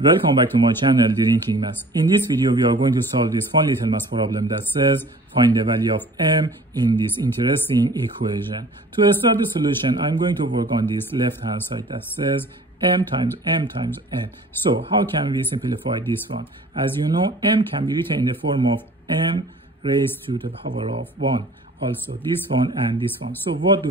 Welcome back to my channel, Drinking Maths. In this video, we are going to solve this fun little math problem that says find the value of m in this interesting equation. To start the solution, I'm going to work on this left-hand side that says m times m times n. So how can we simplify this one? As you know, m can be written in the form of m raised to the power of 1. Also this one and this one. So what do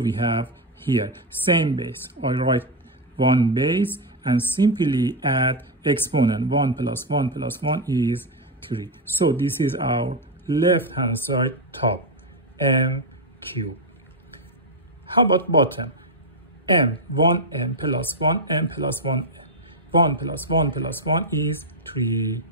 we have here? Same base. I write one base and simply add exponent 1 plus 1 plus 1 is 3 so this is our left hand side top m cube. How about bottom? M 1 m plus 1 m plus 1 1 plus 1 plus 1 is 3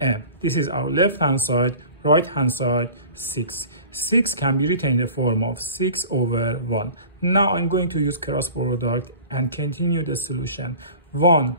m. This is our left hand side right hand side 6 6 can be written in the form of 6 over 1 now i'm going to use cross product and continue the solution. 1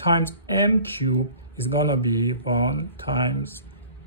times m cube is gonna be 1 times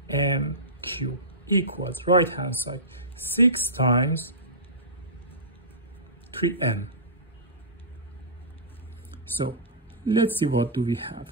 m cube equals right hand side 6 times 3m so let's see what do we have.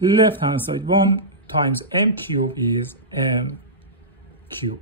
Left hand side 1 times m cube is m cube.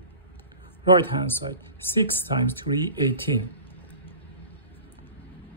Right hand side 6 times 3 18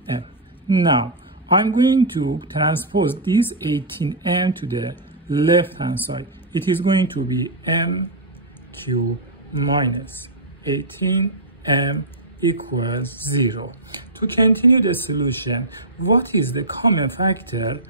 m. Now I'm going to transpose this 18m to the left hand side. It is going to be m cube minus 18m equals 0. To continue the solution, what is the common factor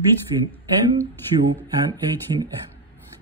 between m cube and 18m?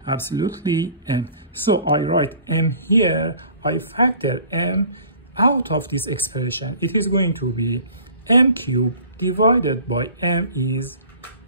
Absolutely m. So I write m here, I factor m out of this expression. It is going to be m cube divided by m is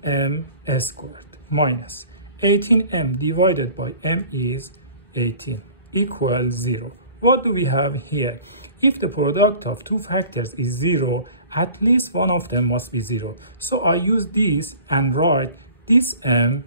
m squared minus 18m divided by m is 18 equals 0. What do we have here? If the product of two factors is 0, at least one of them must be 0. So I use this and write this m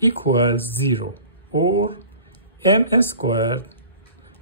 equals 0 or m squared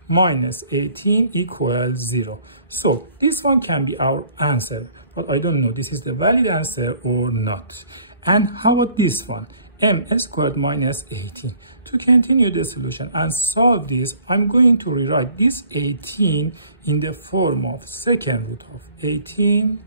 minus 18 equals 0. So this one can be our answer, but I don't know this is the valid answer or not. And how about this one? m squared minus 18. To continue the solution and solve this, I'm going to rewrite this 18 in the form of second root of 18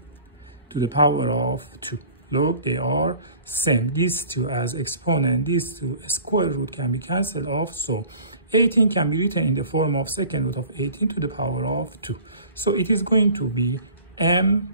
to the power of 2. Look, they are same. These two as exponent, these two square root can be cancelled off. So 18 can be written in the form of second root of 18 to the power of 2. So it is going to be m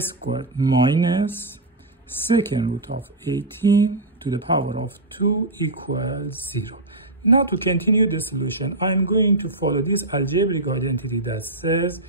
squared minus second root of 18 to the power of 2 equals 0. Now to continue the solution, I am going to follow this algebraic identity that says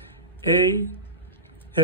a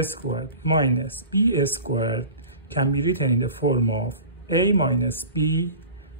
squared minus b squared can be written in the form of a minus b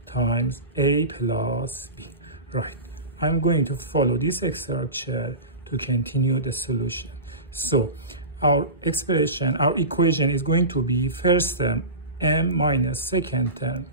times a plus b. Right, I'm going to follow this structure to continue the solution. So our expression, our equation is going to be first term m minus second term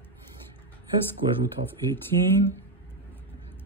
square root of 18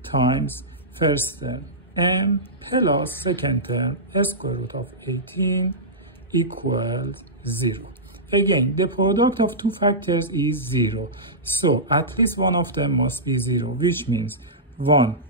times first term m plus second term square root of 18 equals 0. Again, the product of two factors is 0. So at least one of them must be 0, which means 1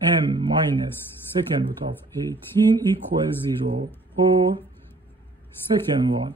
m minus second root of 18 equals 0 or second one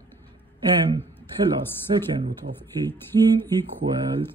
m plus second root of 18 equals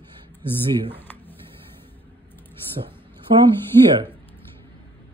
0. So from here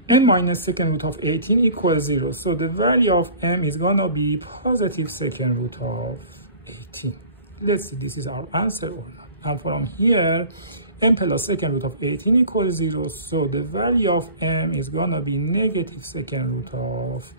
m minus second root of 18 equals 0. So the value of m is to be positive second root of 18. Let's see this is our answer or not. And from here m plus second root of 18 equals 0 so the value of m is gonna be negative second root of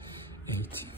18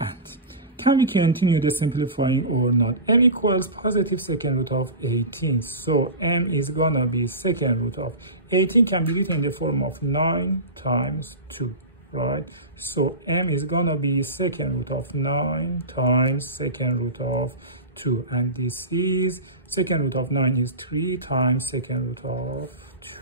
and can we continue the simplifying or not? M equals positive second root of 18 so m is gonna be second root of 18 can be written in the form of 9 times 2 right? So m is gonna be second root of 9 times second root of 2 and this is second root of 9 is 3 times second root of 2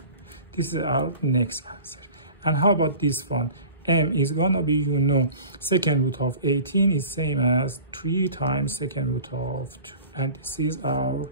this is our next answer. And how about this one m is gonna be you know second root of 18 is same as 3 times second root of 2 and this is our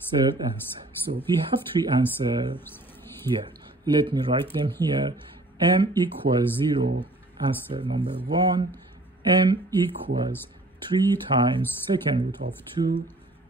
third answer. So we have three answers here. Let me write them here. M equals 0 answer number 1 m equals 3 times second root of 2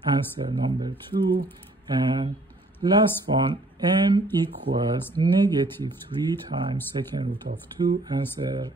answer number 2 and last one m equals negative 3 times second root of 2 answer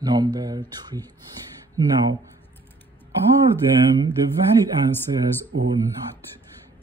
number 3 now are them the valid answers or not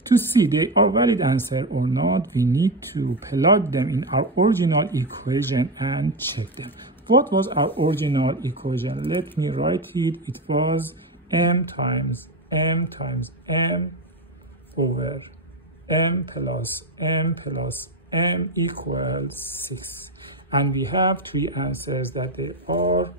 to see they are valid answer or not, we need to plug them in our original equation and check them. What was our original equation? Let me write it. It was m times m times m over m plus m plus m equals 6. And we have three answers that they are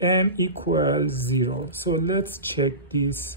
m equals 0. So let's check this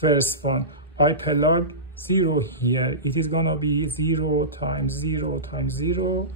first one. I plug 0 here, it is gonna be 0 times 0 times 0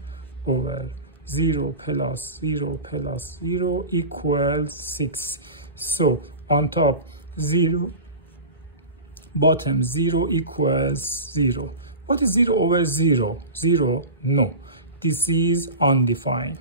over 0 plus 0 plus 0 equals 6. So on top 0, bottom 0 equals 0. What is 0 over 0? 0, no. This is undefined.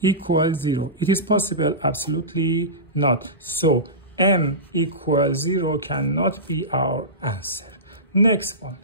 Equals 0. It is possible? Absolutely not. So m equals 0 cannot be our answer. Next one,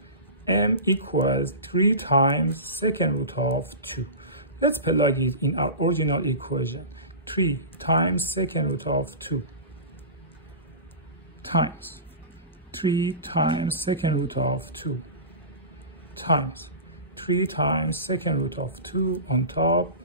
m equals 3 times second root of 2. Let's plug it in our original equation. 3 times second root of 2 times. 3 times second root of 2 times. 3 times second root of 2 on top.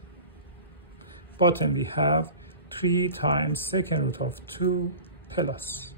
Bottom we have 3 times second root of 2 plus.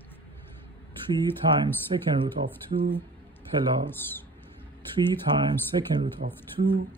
3 times second root of 2 plus. 3 times second root of 2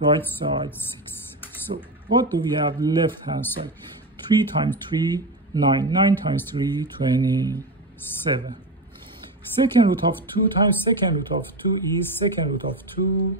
right side 6 so what do we have left hand side? 3 times 3 9 9 times 3 27 second root of 2 times second root of 2 is second root of 2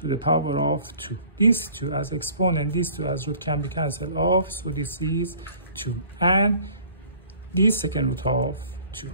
to the power of 2. These two as exponent, these two as root can be cancelled off, so this is 2 and this second root of 2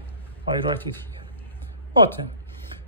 I write it here. Bottom.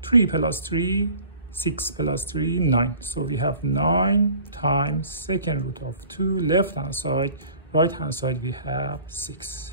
3 plus 3 6 plus 3 9 so we have 9 times second root of 2 left hand side right hand side we have 6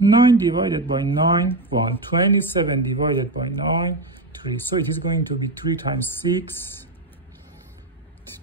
9 divided by 9 1 27 divided by 9 3 so it is going to be 3 times 6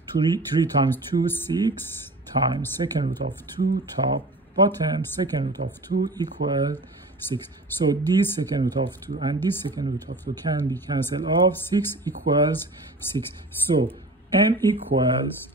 3, 3 times 2 6 times second root of 2 top bottom second root of 2 equals 6 so this second root of 2 and this second root of 2 can be cancelled off. 6 equals 6 so m equals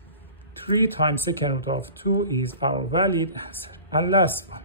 3 times second root of 2 is our valid answer. And last one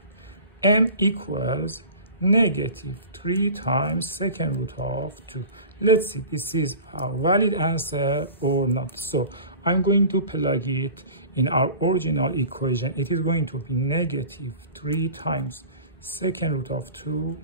m equals negative 3 times second root of 2 let's see this is our valid answer or not. So i'm going to plug it in our original equation, it is going to be negative 3 times second root of 2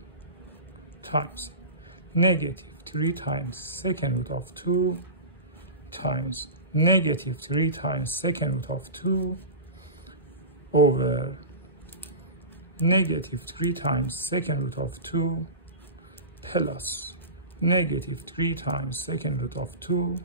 times. Negative 3 times second root of 2 times negative 3 times second root of 2 over negative 3 times second root of 2 plus negative 3 times second root of 2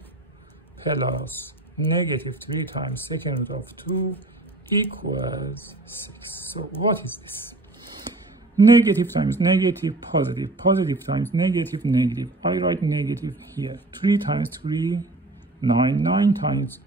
plus negative 3 times second root of 2 equals 6. So what is this? Negative times negative, positive, positive times negative, negative. I write negative here. 3 times 3, 9, 9 times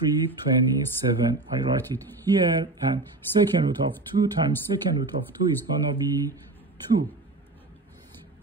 3, 27. I write it here. And second root of 2 times second root of 2 is to be 2.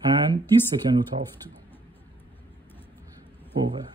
And this second root of 2 over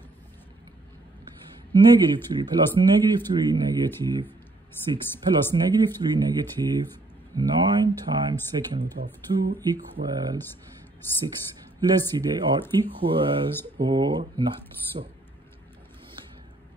negative 3 plus negative 3 negative 6 plus negative 3 negative 9 times second root of 2 equals 6 let's see they are equals or not so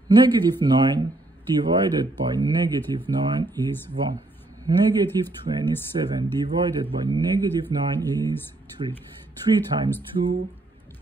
negative 9 divided by negative 9 is 1 negative 27 divided by negative 9 is 3 3 times 2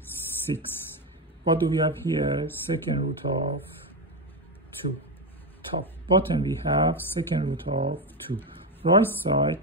6 what do we have here? Second root of 2 top. Bottom we have second root of 2 right side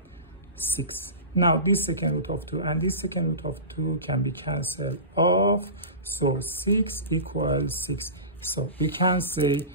6 now this second root of 2 and this second root of 2 can be cancelled off. So 6 equals 6 so we can say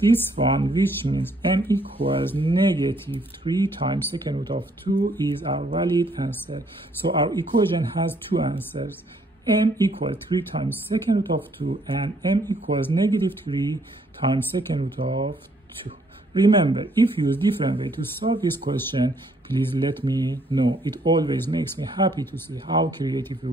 this one which means m equals negative 3 times second root of 2 is our valid answer. So our equation has two answers. m equals 3 times second root of 2 and m equals negative 3 times second root of 2 remember if you use different way to solve this question please let me know. It always makes me happy to see how creative you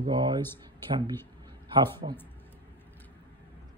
guys can be. Have fun